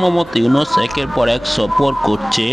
মোহাম্মদ ইউনুস একের পর এক সফর করছে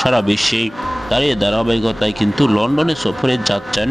সারা বিশ্বে। তার এই ধারাবাহিকতায় কিন্তু লন্ডনে সফরে যাচ্ছেন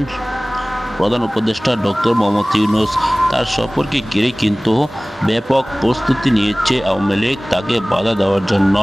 প্রধান উপদেষ্টা ডক্টর মোহাম্মদ ইউনুস। তার সফরকে ঘিরে কিন্তু ব্যাপক প্রস্তুতি নিয়েছে আওয়ামী লীগ। তাকে বাধা দেওয়ার জন্য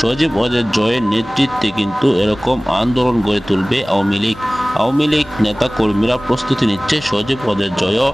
সজীব ওয়াজের জয়ের নেতৃত্বে কিন্তু এরকম আন্দোলন গড়ে তুলবে আওয়ামী লীগ। আওয়ামী লীগ নেতাকর্মীরা প্রস্তুতি নিচ্ছে সজীব ওয়াজের জয়ও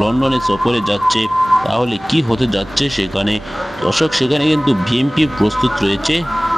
লন্ডনে সফরে যাচ্ছে। তাহলে কি হতে যাচ্ছে সেখানে? দর্শক, সেখানে কিন্তু বিএনপি প্রস্তুত রয়েছে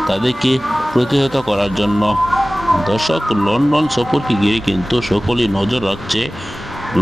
তাদেরকে প্রতিহত করার জন্য। দর্শক, লন্ডন সফরকে ঘিরে কিন্তু সকলেই নজর রাখছে।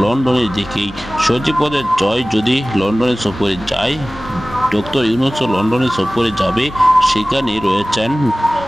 লন্ডনের দিকেই সচিপদের জয় যদি লন্ডনের সফরে যায়, ডক্টর ইউনুসও লন্ডনে সফরে যাবে সেখানে রয়েছেন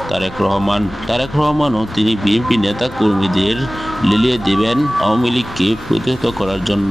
তারেক রহমান। তারেক রহমানও তিনি বিএনপি নেতা কর্মীদের লিলিয়ে দেবেন। আওয়ামী লীগকে প্রতিহত করার জন্য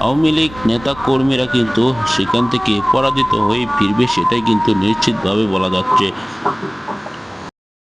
আওয়ামী লীগ নেতা কর্মীরা কিন্তু সেখান থেকে পরাজিত হয়ে ফিরবে, সেটাই কিন্তু নিশ্চিতভাবে বলা যাচ্ছে।